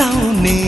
आँखा मिलाउने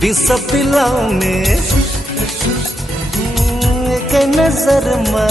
विष पिलाउने। एकै नजरमा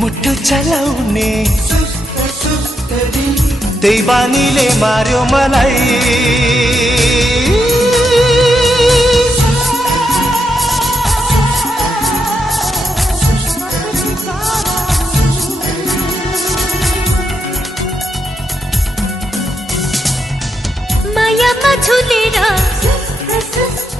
मुटु चलाउने। त्यही बानीले मार्यो मलाई।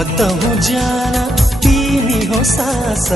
म त हुँ ज्यान तिमी हो सास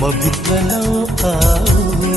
म भित्र लौ आऊ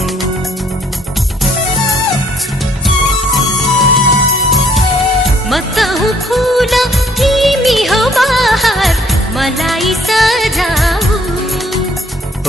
म त हो फुल तिमी हौ बहार मलाई सजाऊ।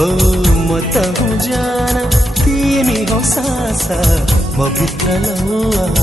ओ म त हुँ ज्यान तिमी हो सास म भित्र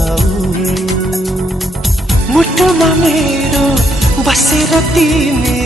आऊ मुटुमा मेरो बसेर तिमी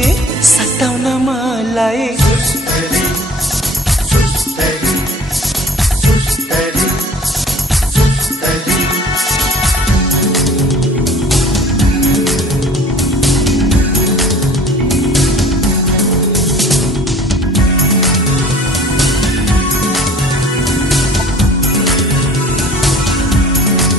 सताउन मलाई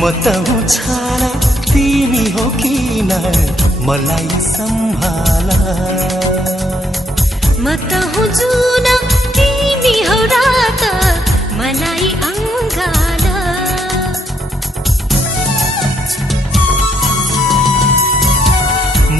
म त छाना तिमी हो किन मलाई सम्भाला म त जुन तिमी हौ रात मलाई अङ्गाल।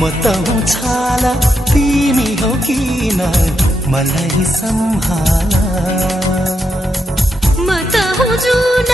म त छाला तिमी हो किन मलाई सम्भाला म त जुन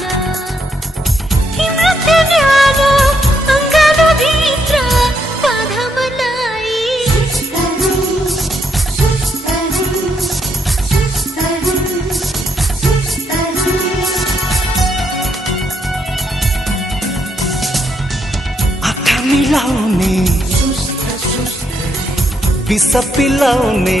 विष पिलाउने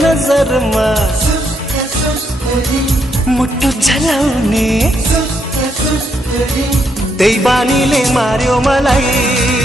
नजरमा मुटु झलाउने त्यही बानीले मार्यो मलाई।